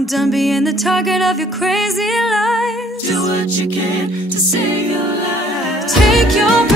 I'm done being the target of your crazy lies. Do what you can to save your life. Take your